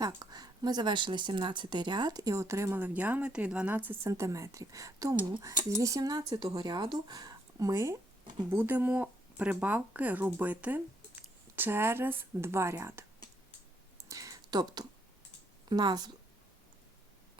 Так, ми завершили 17 ряд і отримали в діаметрі 12 см. Тому з 18 ряду ми будемо прибавки робити через два ряди. Тобто, у нас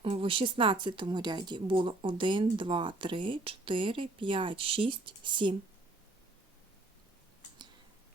в 16 ряді було 1, 2, 3, 4, 5, 6, 7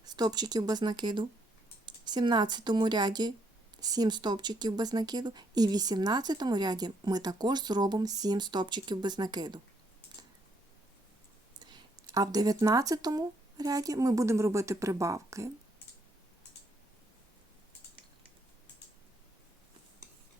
стовпчиків без накиду. В 17 ряді 7 стовпчиків без накиду. І в 18 ряді ми також зробимо 7 стовпчиків без накиду. А в 19 ряді ми будемо робити прибавки.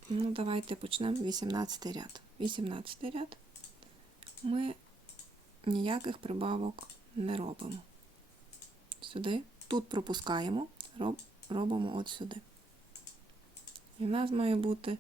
Ну, давайте почнемо 18 ряд. 18 ряд ми ніяких прибавок не робимо. Сюди, тут пропускаємо, роб, робимо от сюди. І в нас має бути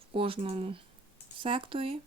в кожному секторі,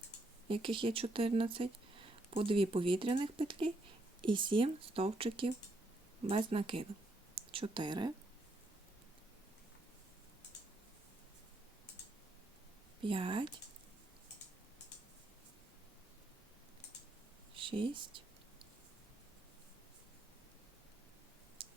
яких є 14, по 2 повітряних петлі і 7 стовпчиків без накиду. 4. 5, 6,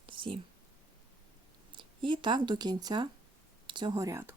7. І так до кінця цього ряду.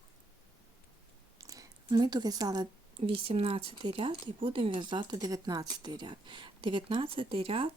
Ми дов'язали 18 ряд і будемо в'язати 19 ряд. 19 ряд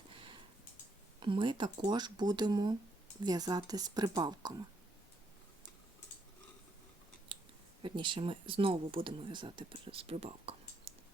ми також будемо в'язати з прибавками. Верніше, ми знову будемо в'язати з прибавками.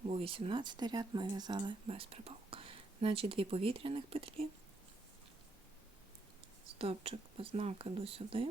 Бо 18 ряд ми в'язали без прибавок. Значить, дві повітряних петлі, стовпчик без накиду сюди,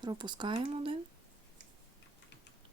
пропускаємо один.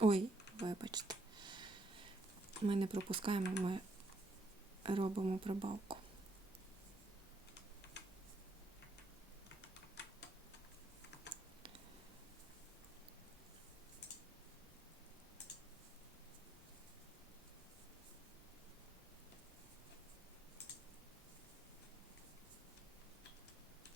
Ой, вибачте, ми не пропускаємо, ми робимо прибавку.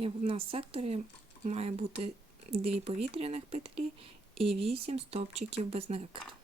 І в нас в секторі має бути 2 повітряних петлі і 8 стовпчиків без накиду.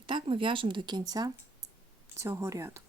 І так ми в'яжемо до кінця цього ряду.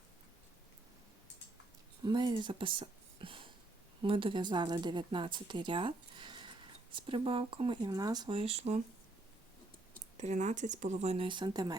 Ми записали, ми дов'язали 19 ряд з прибавками, і в нас вийшло 13,5 см.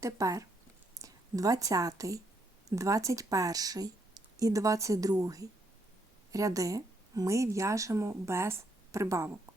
Тепер 20, 21 і 22 ряди ми в'яжемо без прибавок.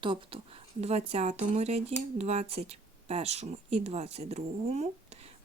Тобто в 20 ряді, 21 і 22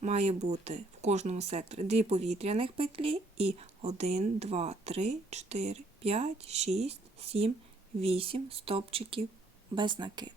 має бути в кожному секторі 2 повітряних петлі і 1, 2, 3, 4, 5, 6, 7, 8 стопчиків без накиду.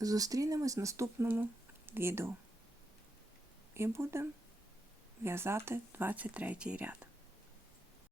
Зустрінемось в наступному відео і будемо в'язати 23 ряд.